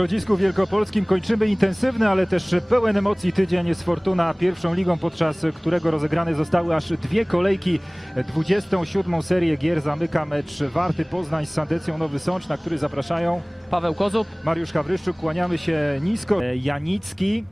Grodzisku Wielkopolskim kończymy intensywny, ale też pełen emocji tydzień z Fortuna pierwszą ligą, podczas którego rozegrane zostały aż dwie kolejki. 27. serię gier zamyka mecz Warty Poznań z Sandecją Nowy Sącz, na który zapraszają Paweł Kozub. Mariusz Hawryszczuk. Kłaniamy się nisko. E, Janicki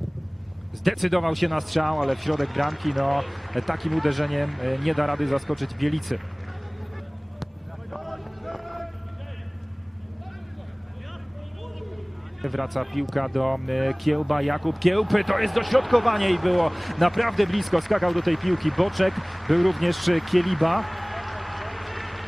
zdecydował się na strzał, ale w środek bramki no, takim uderzeniem e, nie da rady zaskoczyć Bielicy. Wraca piłka do e, Kiełba, Jakub Kiełby, to jest dośrodkowanie i było naprawdę blisko, skakał do tej piłki Boczek, był również e, Kieliba.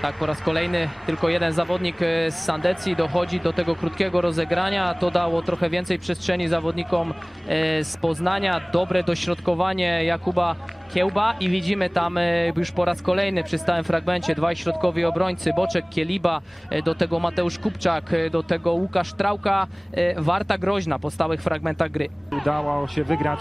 Tak, po raz kolejny tylko jeden zawodnik e, z Sandecji dochodzi do tego krótkiego rozegrania. To dało trochę więcej przestrzeni zawodnikom e, z Poznania. Dobre dośrodkowanie Jakuba Kiełba i widzimy tam e, już po raz kolejny przy stałym fragmencie dwaj środkowi obrońcy, Boczek, Kieliba, do tego Mateusz Kupczak, do tego Łukasz Trałka, e, Warta Groźna po stałych fragmentach gry. Udało się wygrać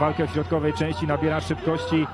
walkę w środkowej części, nabiera szybkości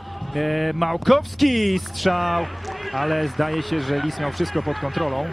Małkowski, strzał, ale zdaje się, że Lis miał wszystko pod kontrolą.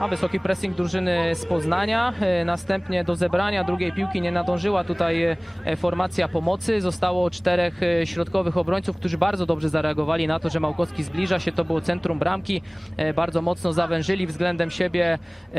A wysoki pressing drużyny z Poznania. E, Następnie do zebrania drugiej piłki nie nadążyła tutaj e, formacja pomocy. Zostało czterech e, środkowych obrońców, którzy bardzo dobrze zareagowali na to, że Małkowski zbliża się. To było centrum bramki. E, Bardzo mocno zawężyli względem siebie e,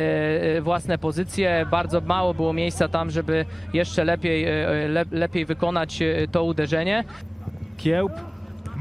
e, własne pozycje. Bardzo mało było miejsca tam, żeby jeszcze lepiej, e, e, le, lepiej wykonać e, to uderzenie. Kiełb,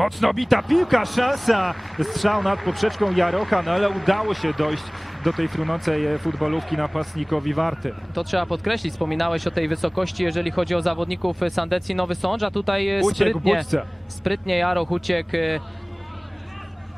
mocno bita piłka, szansa, strzał nad poprzeczką Jarocha, no ale udało się dojść do tej frunącej e, futbolówki napastnikowi Warty. To trzeba podkreślić. Wspominałeś o tej wysokości, jeżeli chodzi o zawodników Sandecji Nowy Sącz, a tutaj e, Uciekł sprytnie, sprytnie Jaroch uciekł e,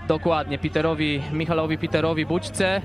dokładnie Peterowi, Michalowi Peterowi Budźce.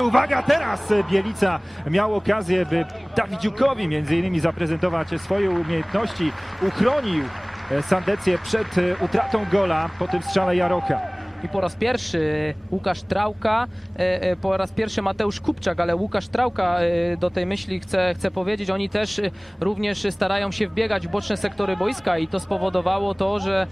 Uwaga, teraz Bielica miał okazję, by Dawidziukowi między innymi zaprezentować swoje umiejętności. Uchronił e, Sandecję przed e, utratą gola po tym strzale Jarocha. I po raz pierwszy Łukasz e, e, po raz pierwszy Mateusz Kupczak, ale Łukasz Trałka e, do tej myśli chcę, chcę powiedzieć, oni też również starają się wbiegać w boczne sektory boiska i to spowodowało to, że,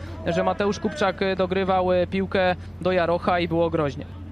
że Mateusz Kupczak dogrywał piłkę do Jarocha i było groźnie.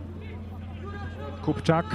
Kupczak.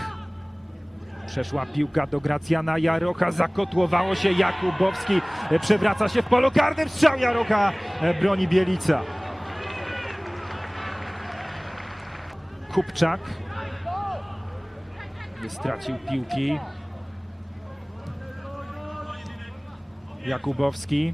Przeszła piłka do Gracjana Jarocha, zakotłowało się Jakubowski, przewraca się w polu karnym, strzał Jarocha, e, broni Bielica. Kupczak. Stracił piłki. Jakubowski.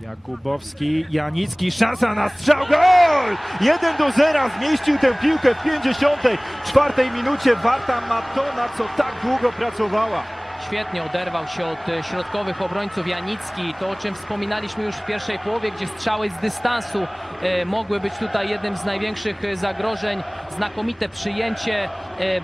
Jakubowski, Janicki, szansa na strzał, gol! 1 do 0, zmieścił tę piłkę w 54 minucie. Warta ma to, na co tak długo pracowała. Świetnie oderwał się od e, środkowych obrońców Janicki. To, o czym wspominaliśmy już w pierwszej połowie, gdzie strzały z dystansu e, mogły być tutaj jednym z największych e, zagrożeń. Znakomite przyjęcie,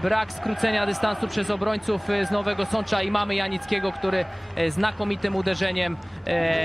brak skrócenia dystansu przez obrońców z Nowego Sącza i mamy Janickiego, który znakomitym uderzeniem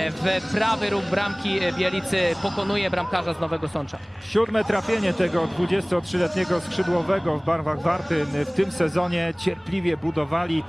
w prawy róg bramki Bielicy pokonuje bramkarza z Nowego Sącza. Siódme trafienie tego 23-letniego skrzydłowego w barwach Warty w tym sezonie. Cierpliwie budowali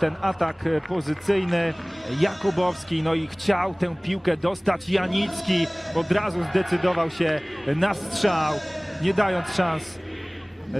ten atak e, pozycyjny. Jakubowski, no i chciał tę piłkę dostać. Janicki od razu zdecydował się na strzał, nie dając szans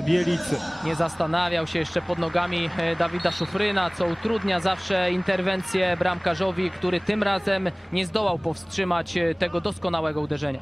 Bielicy. nie zastanawiał się jeszcze pod nogami e, Dawida Szufryna, co utrudnia zawsze interwencję bramkarzowi, który tym razem nie zdołał powstrzymać e, tego doskonałego uderzenia.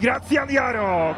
Gracjan Jarok!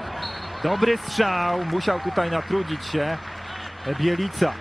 Dobry strzał, musiał tutaj natrudzić się Bielica.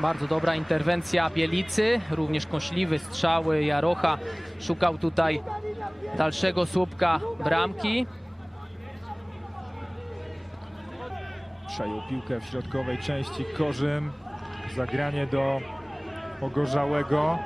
Bardzo dobra interwencja Bielicy, również kąśliwy strzał Jarocha. Szukał tutaj dalszego słupka bramki. Przejął piłkę w środkowej części Korzym. Zagranie do Ogorzałego.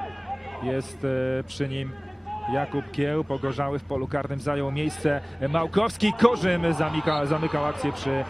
Jest e, przy nim Jakub Kieł. Pogorzały w polu karnym zajął miejsce Małkowski. Korzym zamyka, zamykał akcję przy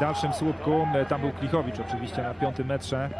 dalszym słupku. E, Tam był Klichowicz oczywiście na piątym metrze.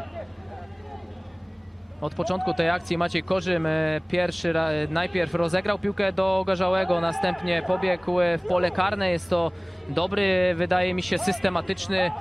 Od początku tej akcji Maciej Korzym e, pierwszy, e, najpierw rozegrał piłkę do Gorzałego, następnie pobiegł e, w pole karne. Jest to dobry, wydaje mi się, systematyczny,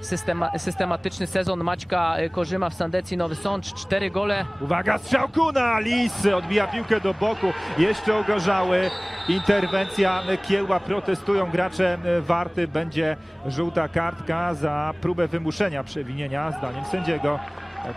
systema, systematyczny sezon Maćka Korzyma w Sandecji Nowy Sącz. Cztery gole Uwaga, strzał Kuna, Lis odbija piłkę do boku, jeszcze ogorzały. Interwencja Kiełba, protestują gracze Warty, będzie żółta kartka za próbę wymuszenia przewinienia, zdaniem sędziego,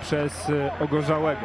przez ogorzałego.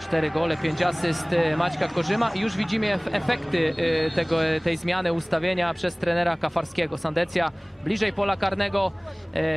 Cztery gole, pięć asyst e, Maćka Korzyma i już widzimy ef- efekty e, tego, tej zmiany ustawienia przez trenera Kafarskiego. Sandecja bliżej pola karnego,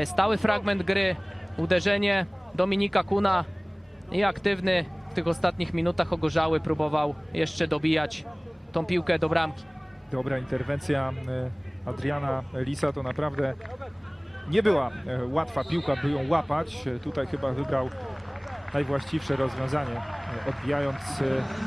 stały fragment gry, uderzenie Dominika Kuna i aktywny w tych ostatnich minutach ogorzały, próbował jeszcze dobijać tą piłkę do bramki. Dobra interwencja Adriana Lisa to naprawdę nie była e, łatwa piłka, by ją łapać. E, Tutaj chyba wybrał najwłaściwsze rozwiązanie, e, odbijając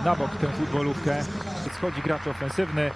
na bok tę futbolówkę. Schodzi gracz ofensywny,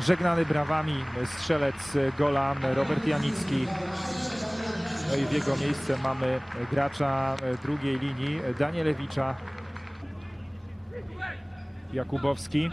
żegnany brawami strzelec gola Robert Janicki. No i w jego miejsce mamy gracza drugiej linii Danielewicza. Jakubowski.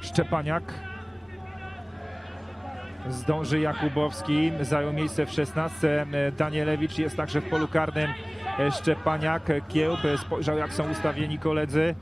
Szczepaniak. Zdąży Jakubowski, zajął miejsce w 16. Danielewicz jest także w polu karnym. Szczepaniak, Kiełb spojrzał jak są ustawieni koledzy.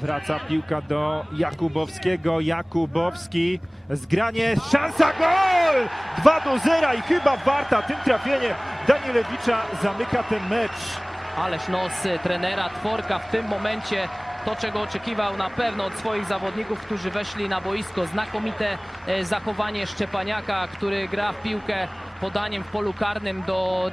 Wraca piłka do Jakubowskiego. Jakubowski, zgranie, szansa, gol! 2 do 0 i chyba Warta tym trafieniem Danielewicza zamyka ten mecz. Ależ nos trenera Tworka w tym momencie to, czego oczekiwał na pewno od swoich zawodników, którzy weszli na boisko. Znakomite e, zachowanie Szczepaniaka, który gra w piłkę podaniem w polu karnym do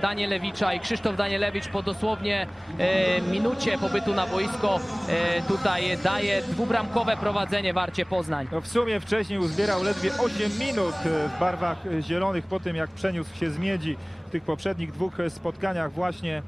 Danielewicza i Krzysztof Danielewicz po dosłownie e, minucie pobytu na boisko e, tutaj daje dwubramkowe prowadzenie Warcie Poznań. No w sumie wcześniej uzbierał ledwie 8 minut e, w barwach e, zielonych po tym jak przeniósł się z Miedzi w tych poprzednich dwóch spotkaniach właśnie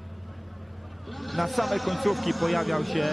na same końcówki pojawiał się,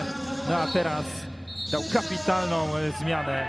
no a teraz dał kapitalną e, zmianę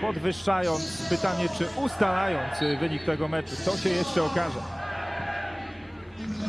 podwyższając pytanie czy ustalając e, wynik tego meczu. To się jeszcze okaże.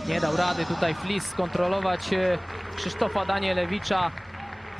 Nie dał rady tutaj Flis skontrolować e, Krzysztofa Danielewicza.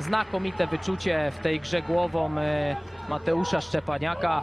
Znakomite wyczucie w tej grze głową Mateusza Szczepaniaka.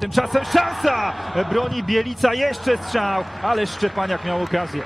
Tymczasem szansa! Broni Bielica, jeszcze strzał, ale Szczepaniak miał okazję.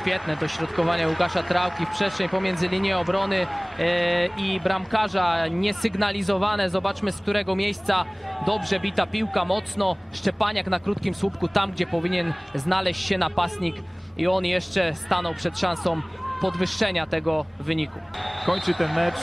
Świetne dośrodkowanie Łukasza Trałki w przestrzeń pomiędzy linią obrony e, i bramkarza. Niesygnalizowane. Zobaczmy z którego miejsca dobrze bita piłka mocno. Szczepaniak na krótkim słupku, tam gdzie powinien znaleźć się napastnik. I on jeszcze stanął przed szansą podwyższenia tego wyniku. Kończy ten mecz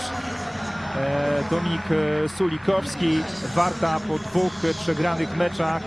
e, Dominik e, Sulikowski. Warta po dwóch przegranych meczach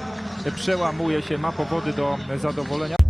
przełamuje się, ma powody do zadowolenia.